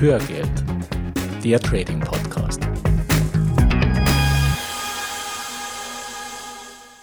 Hörgeld, der Trading Podcast.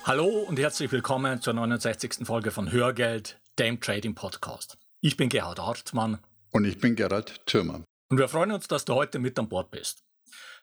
Hallo und herzlich willkommen zur 69. Folge von Hörgeld, dem Trading Podcast. Ich bin Gerhard Hartmann. Und ich bin Gerhard Thürmer. Und wir freuen uns, dass du heute mit an Bord bist.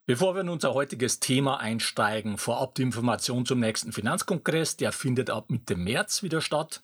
Bevor wir in unser heutiges Thema einsteigen, vorab die Information zum nächsten Finanzkongress, der findet ab Mitte März wieder statt.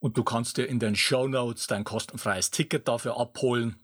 Und du kannst dir in den Show Notes dein kostenfreies Ticket dafür abholen.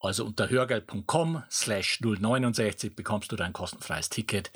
Also unter hörgeld.com slash 069 bekommst du dein kostenfreies Ticket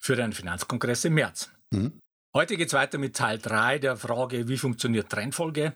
für deinen Finanzkongress im März. Mhm. Heute geht es weiter mit Teil 3 der Frage, wie funktioniert Trendfolge.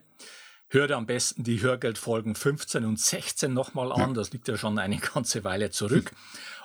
Hör dir am besten die Hörgeldfolgen 15 und 16 nochmal an. Das liegt ja schon eine ganze Weile zurück.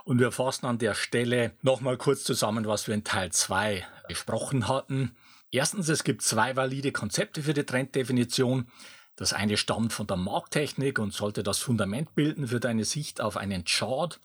Und wir fassen an der Stelle nochmal kurz zusammen, was wir in Teil 2 besprochen hatten. Erstens, es gibt zwei valide Konzepte für die Trenddefinition. Das eine stammt von der Markttechnik und sollte das Fundament bilden für deine Sicht auf einen Chart,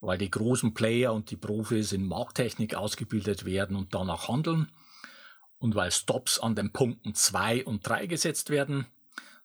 weil die großen Player und die Profis in Markttechnik ausgebildet werden und danach handeln und weil Stops an den Punkten 2 und 3 gesetzt werden.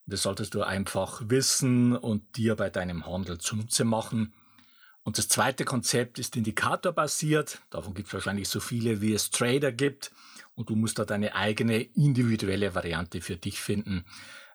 Das solltest du einfach wissen und dir bei deinem Handel zunutze machen. Und das zweite Konzept ist indikatorbasiert. Davon gibt es wahrscheinlich so viele, wie es Trader gibt. Und du musst da deine eigene individuelle Variante für dich finden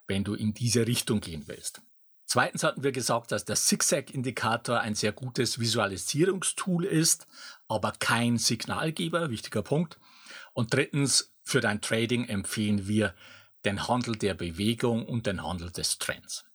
wenn du in diese Richtung gehen willst. Zweitens hatten wir gesagt, dass der Zigzag-Indikator ein sehr gutes Visualisierungstool ist, aber kein Signalgeber, wichtiger Punkt. Und drittens, für dein Trading empfehlen wir den Handel der Bewegung und den Handel des Trends.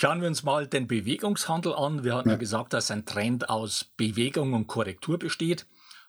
Schauen wir uns mal den Bewegungshandel an. Wir hatten ja, gesagt, dass ein Trend aus Bewegung und Korrektur besteht.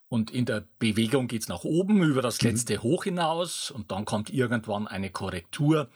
Und in der Bewegung geht es nach oben über das mhm. letzte. Hoch hinaus und dann kommt irgendwann eine Korrektur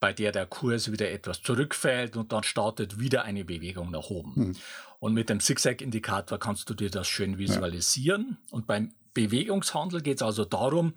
bei der der Kurs wieder etwas zurückfällt und dann startet wieder eine Bewegung nach oben. Hm. Und mit dem Zigzag-Indikator kannst du dir das schön visualisieren. Ja. Und beim Bewegungshandel geht es also darum,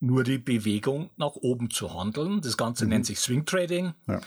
nur die Bewegung nach oben zu handeln. Das Ganze mhm. nennt sich Swing Trading. Ja.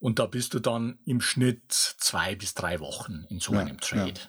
Und da bist du dann im Schnitt zwei bis drei Wochen in so ja, einem Trade.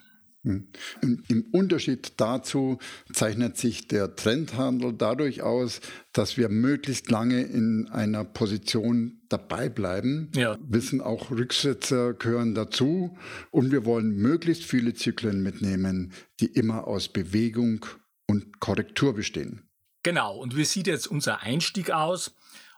Im Unterschied dazu zeichnet sich der Trendhandel dadurch aus, dass wir möglichst lange in einer Position dabei bleiben. Ja. Wissen auch Rücksetzer gehören dazu und wir wollen möglichst viele Zyklen mitnehmen, die immer aus Bewegung und Korrektur bestehen. Genau. Und wie sieht jetzt unser Einstieg aus?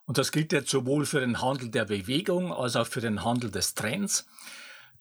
Und das gilt jetzt sowohl für den Handel der Bewegung als auch für den Handel des Trends.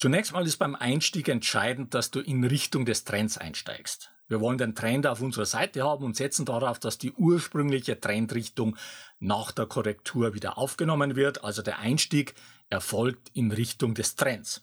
Zunächst mal ist beim Einstieg entscheidend, dass du in Richtung des Trends einsteigst. Wir wollen den Trend auf unserer Seite haben und setzen darauf, dass die ursprüngliche Trendrichtung nach der Korrektur wieder aufgenommen wird. Also der Einstieg erfolgt in Richtung des Trends.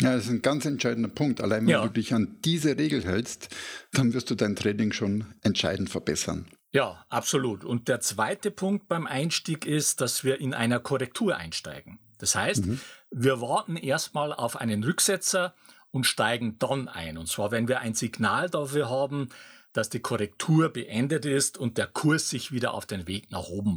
Ja, das ist ein ganz entscheidender Punkt. Allein wenn ja. du dich an diese Regel hältst, dann wirst du dein Trading schon entscheidend verbessern. Ja, absolut. Und der zweite Punkt beim Einstieg ist, dass wir in einer Korrektur einsteigen. Das heißt, mhm. wir warten erstmal auf einen Rücksetzer und steigen dann ein. Und zwar, wenn wir ein Signal dafür haben, dass die Korrektur beendet ist und der Kurs sich wieder auf den Weg nach oben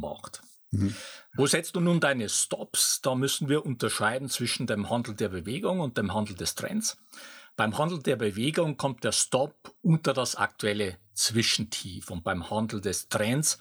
macht. Mhm. Wo setzt du nun deine Stops? Da müssen wir unterscheiden zwischen dem Handel der Bewegung und dem Handel des Trends. Beim Handel der Bewegung kommt der Stop unter das aktuelle Zwischentief und beim Handel des Trends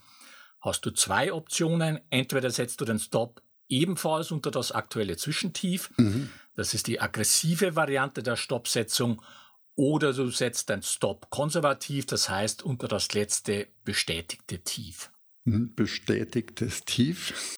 hast du zwei Optionen. Entweder setzt du den Stop ebenfalls unter das aktuelle Zwischentief. Mhm. Das ist die aggressive Variante der Stoppsetzung. Oder du setzt dein Stop konservativ, das heißt unter das letzte bestätigte Tief. Mhm, bestätigtes Tief?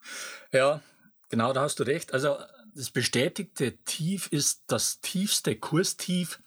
Ja, genau, da hast du recht. Also das bestätigte Tief ist das tiefste Kurstief,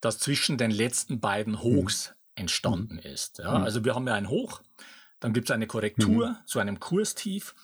das zwischen den letzten beiden Hochs mhm. entstanden ist. Ja, mhm. Also wir haben ja ein Hoch, dann gibt es eine Korrektur mhm. zu einem Kurstief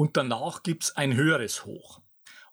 und danach gibt es ein höheres Hoch.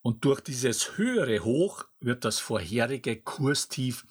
Und durch dieses höhere Hoch wird das vorherige Kurstief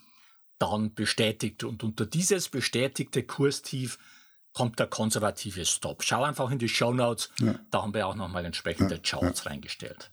dann bestätigt. Und unter dieses bestätigte Kurstief kommt der konservative Stop. Schau einfach in die Show Notes, ja. da haben wir auch nochmal entsprechende ja, Charts ja. reingestellt.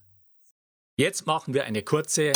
Jetzt machen wir eine kurze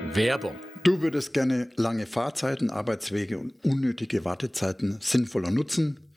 Werbung. Du würdest gerne lange Fahrzeiten, Arbeitswege und unnötige Wartezeiten sinnvoller nutzen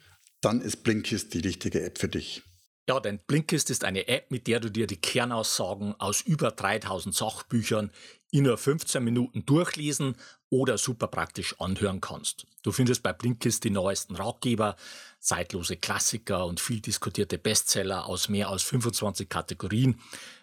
dann ist Blinkist die richtige App für dich. Ja, denn Blinkist ist eine App, mit der du dir die Kernaussagen aus über 3000 Sachbüchern in nur 15 Minuten durchlesen oder super praktisch anhören kannst. Du findest bei Blinkist die neuesten Ratgeber, zeitlose Klassiker und viel diskutierte Bestseller aus mehr als 25 Kategorien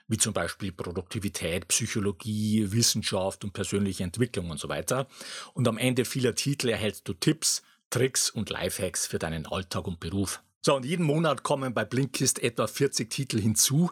wie zum Beispiel Produktivität, Psychologie, Wissenschaft und persönliche Entwicklung und so weiter. Und am Ende vieler Titel erhältst du Tipps, Tricks und Lifehacks für deinen Alltag und Beruf. So, und jeden Monat kommen bei Blinkist etwa 40 Titel hinzu,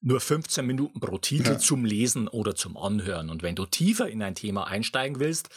nur 15 Minuten pro Titel ja. zum Lesen oder zum Anhören. Und wenn du tiefer in ein Thema einsteigen willst,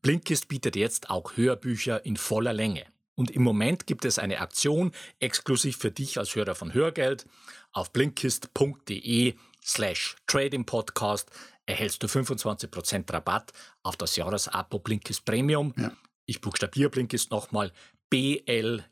Blinkist bietet jetzt auch Hörbücher in voller Länge. Und im Moment gibt es eine Aktion exklusiv für dich als Hörer von Hörgeld. Auf blinkist.de slash Trading Podcast erhältst du 25% Rabatt auf das Jahresabo Blinkist Premium. Ja. Ich buchstabiere Blinkist nochmal B-L-I-N-K-I-S-T.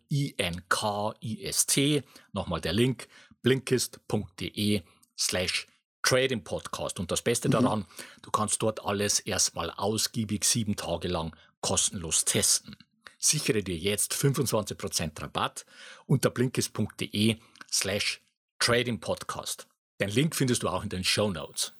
Nochmal der Link blinkist.de slash Trading Podcast. Und das Beste mhm. daran, du kannst dort alles erstmal ausgiebig sieben Tage lang kostenlos testen. Sichere dir jetzt 25% Rabatt unter blinkist.de slash Trading Podcast. Den Link findest du auch in den Show Notes.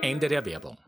Ende der Werbung.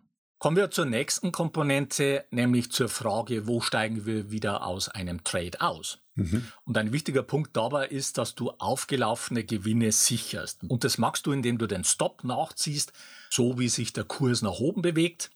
Kommen wir zur nächsten Komponente, nämlich zur Frage, wo steigen wir wieder aus einem Trade aus? Mhm. Und ein wichtiger Punkt dabei ist, dass du aufgelaufene Gewinne sicherst. Und das machst du, indem du den Stop nachziehst, so wie sich der Kurs nach oben bewegt.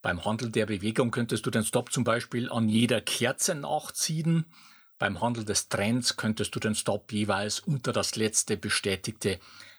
Beim Handel der Bewegung könntest du den Stop zum Beispiel an jeder Kerze nachziehen. Beim Handel des Trends könntest du den Stop jeweils unter das letzte bestätigte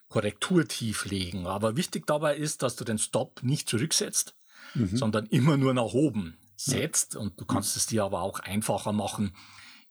Korrekturtief legen. Aber wichtig dabei ist, dass du den Stop nicht zurücksetzt, mhm. sondern immer nur nach oben setzt. Und du kannst es dir aber auch einfacher machen,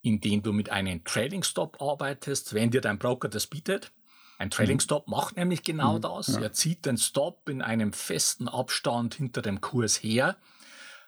indem du mit einem Trading Stop arbeitest, wenn dir dein Broker das bietet. Ein Trading mhm. Stop macht nämlich genau mhm. das. Er zieht den Stop in einem festen Abstand hinter dem Kurs her,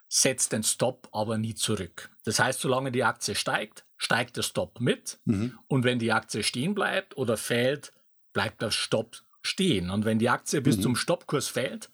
setzt den Stop aber nie zurück. Das heißt, solange die Aktie steigt, steigt der Stop mit. Mhm. Und wenn die Aktie stehen bleibt oder fällt, bleibt der Stop stehen. Und wenn die Aktie bis mhm. zum Stoppkurs fällt,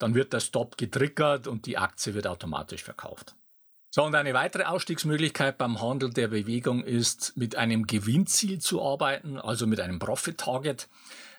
dann wird der Stop getriggert und die Aktie wird automatisch verkauft. So, und eine weitere Ausstiegsmöglichkeit beim Handel der Bewegung ist, mit einem Gewinnziel zu arbeiten, also mit einem Profit-Target.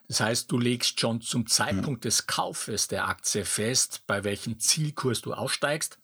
Das heißt, du legst schon zum Zeitpunkt des Kaufes der Aktie fest, bei welchem Zielkurs du aussteigst.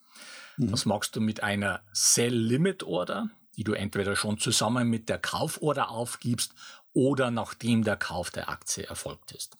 Mhm. Das machst du mit einer Sell-Limit-Order, die du entweder schon zusammen mit der Kauforder aufgibst oder nachdem der Kauf der Aktie erfolgt ist.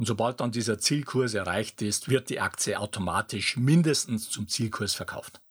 Und sobald dann dieser Zielkurs erreicht ist, wird die Aktie automatisch mindestens zum Zielkurs verkauft.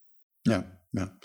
Ja, ja.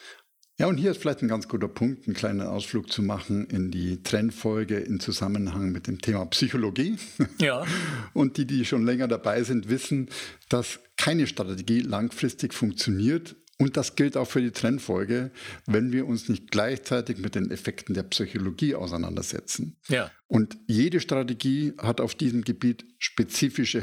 Ja, und hier ist vielleicht ein ganz guter Punkt, einen kleinen Ausflug zu machen in die Trendfolge in Zusammenhang mit dem Thema Psychologie. Ja. Und die, die schon länger dabei sind, wissen, dass keine Strategie langfristig funktioniert, und das gilt auch für die Trendfolge, wenn wir uns nicht gleichzeitig mit den Effekten der Psychologie auseinandersetzen. Ja. Und jede Strategie hat auf diesem Gebiet spezifische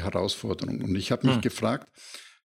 Herausforderungen. Und ich habe mich hm. gefragt,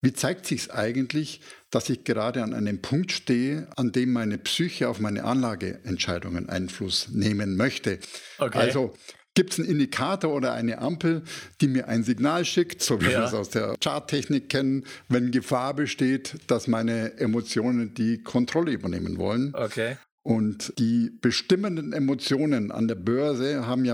wie zeigt sich es eigentlich, dass ich gerade an einem Punkt stehe, an dem meine Psyche auf meine Anlageentscheidungen Einfluss nehmen möchte? Okay. Also Gibt es einen Indikator oder eine Ampel, die mir ein Signal schickt, so wie ja. wir es aus der Charttechnik kennen, wenn Gefahr besteht, dass meine Emotionen die Kontrolle übernehmen wollen? Okay. Und die bestimmenden Emotionen an der Börse haben ja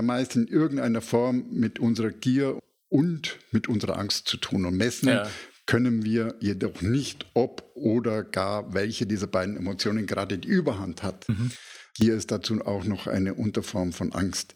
meist in irgendeiner Form mit unserer Gier und mit unserer Angst zu tun und messen. Ja. Können wir jedoch nicht, ob oder gar welche dieser beiden Emotionen gerade die Überhand hat. Mhm. Hier ist dazu auch noch eine Unterform von Angst.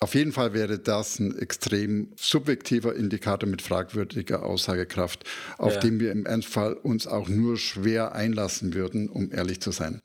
Auf jeden Fall wäre das ein extrem subjektiver Indikator mit fragwürdiger Aussagekraft, auf ja. den wir im Ernstfall uns auch nur schwer einlassen würden, um ehrlich zu sein.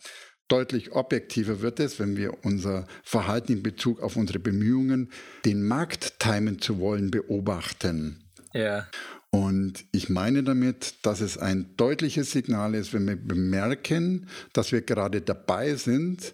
Deutlich objektiver wird es, wenn wir unser Verhalten in Bezug auf unsere Bemühungen, den Markt timen zu wollen, beobachten. Ja. Und ich meine damit, dass es ein deutliches Signal ist, wenn wir bemerken, dass wir gerade dabei sind,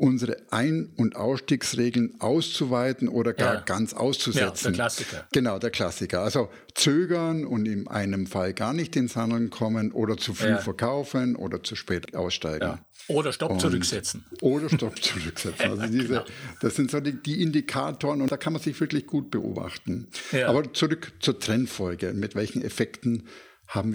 unsere Ein- und Ausstiegsregeln auszuweiten oder gar ja. ganz auszusetzen. Ja, der Klassiker. Genau, der Klassiker. Also zögern und in einem Fall gar nicht ins Handeln kommen oder zu früh ja. verkaufen oder zu spät aussteigen. Ja. Oder Stopp und zurücksetzen. Oder Stopp zurücksetzen. Also diese, genau. das sind so die, die, Indikatoren und da kann man sich wirklich gut beobachten. Aber zurück zur Trendfolge. Mit welchen Effekten haben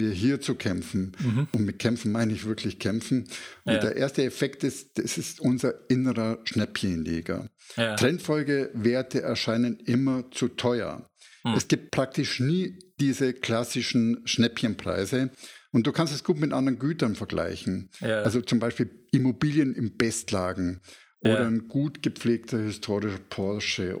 wir hier zu kämpfen. Mhm. Und mit kämpfen meine ich wirklich kämpfen. Und ja. der erste Effekt ist, das ist unser innerer Schnäppchenleger. Ja. Trendfolgewerte erscheinen immer zu teuer. Mhm. Es gibt praktisch nie diese klassischen Schnäppchenpreise. Und du kannst es gut mit anderen Gütern vergleichen. Ja. Also zum Beispiel Immobilien im Bestlagen oder ja. ein gut gepflegter historischer Porsche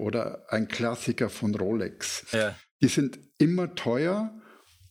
oder ein Klassiker von Rolex. Ja. Die sind immer teuer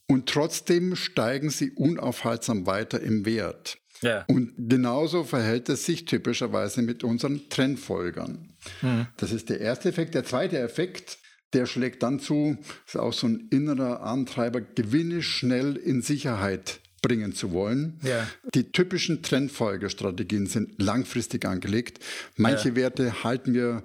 und trotzdem steigen sie unaufhaltsam weiter im Wert. Ja. Und genauso verhält es sich typischerweise mit unseren Trendfolgern. Mhm. Das ist der erste Effekt. Der zweite Effekt, der schlägt dann zu, ist auch so ein innerer Antreiber, gewinne schnell in Sicherheit bringen zu wollen. Ja. Die typischen Trendfolgestrategien sind langfristig angelegt. Manche ja. Werte halten wir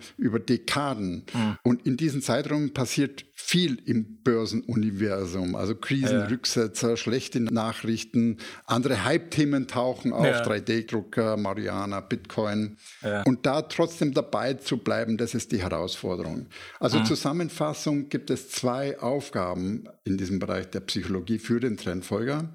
über Dekaden. Mhm. Und in diesem Zeitraum passiert viel im Börsenuniversum. Also Krisenrücksetzer, ja. schlechte Nachrichten, andere Hype-Themen tauchen auf, ja. 3D-Drucker, Mariana, Bitcoin. Und da trotzdem dabei zu bleiben, das ist die Herausforderung. Also mhm. Zusammenfassung gibt es zwei Aufgaben in diesem Bereich der Psychologie für den Trendfolger.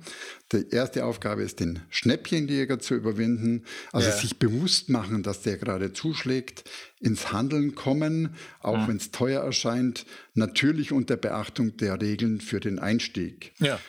Die erste Aufgabe ist, den Schnäppchenjäger zu überwinden, also sich bewusst machen, dass der gerade zuschlägt ins Handeln kommen, auch ja. wenn es teuer erscheint, natürlich unter Beachtung der Regeln für den Einstieg. Ja.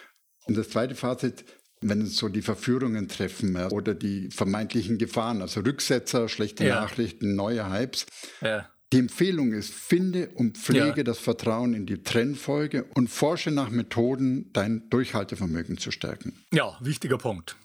Und das zweite Fazit, wenn es so die Verführungen treffen oder die vermeintlichen Gefahren, also Rücksetzer, schlechte ja. Nachrichten, neue Hypes. Ja. Die Empfehlung ist, finde und pflege ja. das Vertrauen in die Trendfolge und forsche nach Methoden, dein Durchhaltevermögen zu stärken. Ja, wichtiger Punkt.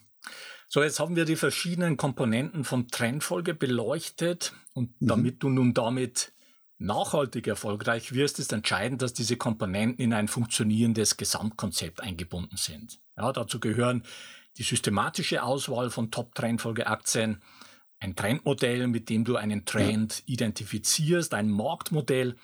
So, jetzt haben wir die verschiedenen Komponenten von Trendfolge beleuchtet und mhm. damit du nun damit nachhaltig erfolgreich wirst, ist entscheidend, dass diese Komponenten in ein funktionierendes Gesamtkonzept eingebunden sind. Ja, dazu gehören die systematische Auswahl von Top-Trendfolgeaktien, ein Trendmodell, mit dem du einen Trend identifizierst, ein Marktmodell,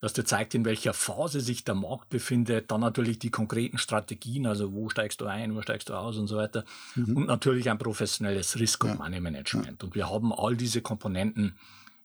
das dir zeigt, in welcher Phase sich der Markt befindet, dann natürlich die konkreten Strategien, also wo steigst du ein, wo steigst du aus und so weiter mhm. und natürlich ein professionelles Risk- und ja. Money-Management. Ja. Und wir haben all diese Komponenten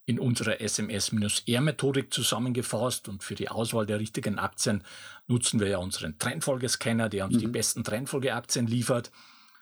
in unserer SMS-R-Methodik zusammengefasst und für die Auswahl der richtigen Aktien nutzen wir ja unseren Trendfolgescanner, der uns mhm. die besten Trendfolgeaktien liefert.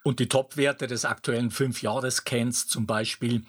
Und die Top-Werte des aktuellen 5-Jahres-Scans zum Beispiel,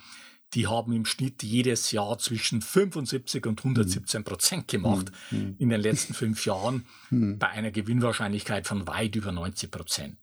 die haben im Schnitt jedes Jahr zwischen 75 und 117 Prozent gemacht mhm. in den letzten fünf Jahren mhm. bei einer Gewinnwahrscheinlichkeit von weit über 90 Prozent.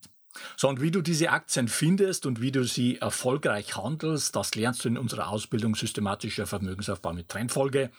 So, und wie du diese Aktien findest und wie du sie erfolgreich handelst, das lernst du in unserer Ausbildung systematischer Vermögensaufbau mit Trendfolge.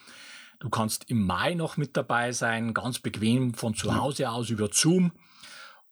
Du kannst im Mai noch mit dabei sein, ganz bequem von zu Hause aus über Zoom.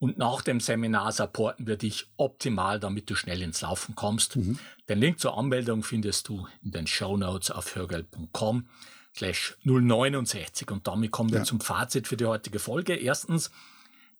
Und nach dem Seminar supporten wir dich optimal, damit du schnell ins Laufen kommst. Mhm. Den Link zur Anmeldung findest du in den Show Notes auf hörgeld.com slash 069. Und damit kommen wir ja. zum Fazit für die heutige Folge. Erstens,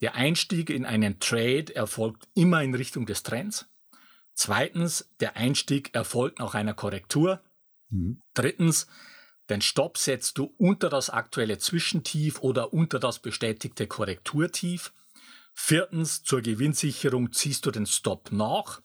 der Einstieg in einen Trade erfolgt immer in Richtung des Trends. Zweitens, der Einstieg erfolgt nach einer Korrektur. Mhm. Drittens, den Stopp setzt du unter das aktuelle Zwischentief oder unter das bestätigte Korrekturtief. Viertens, zur Gewinnsicherung ziehst du den Stop nach.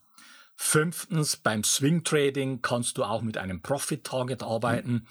Fünftens, beim Swing Trading kannst du auch mit einem Profit Target arbeiten. Mhm.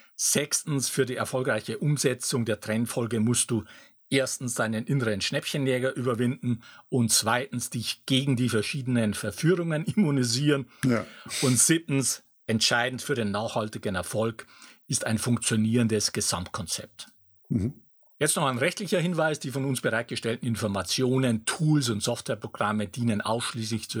Sechstens, für die erfolgreiche Umsetzung der Trendfolge musst du erstens deinen inneren Schnäppchenjäger überwinden und zweitens dich gegen die verschiedenen Verführungen immunisieren. Ja. Und siebtens, entscheidend für den nachhaltigen Erfolg ist ein funktionierendes Gesamtkonzept. Mhm. Jetzt noch ein rechtlicher Hinweis. Die von uns bereitgestellten Informationen, Tools und Softwareprogramme dienen ausschließlich zu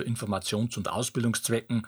Informations- und Ausbildungszwecken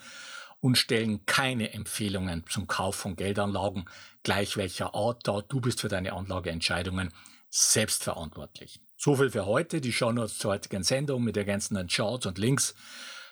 und stellen keine Empfehlungen zum Kauf von Geldanlagen, gleich welcher Art, da du bist für deine Anlageentscheidungen selbstverantwortlich. So viel für heute. Die Shownotes zur heutigen Sendung mit ergänzenden Charts und Links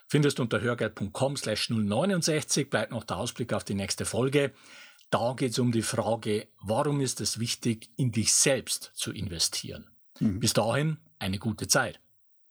findest du unter hörgeld.com slash 069. Bleibt noch der Ausblick auf die nächste Folge. Da geht es um die Frage, warum ist es wichtig, in dich selbst zu investieren? Mhm. Bis dahin eine gute Zeit.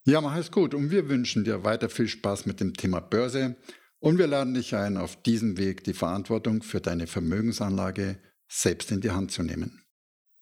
Ja, mach es gut und wir wünschen dir weiter viel Spaß mit dem Thema Börse und wir laden dich ein, auf diesem Weg die Verantwortung für deine Vermögensanlage selbst in die Hand zu nehmen.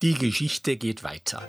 Die Geschichte geht weiter.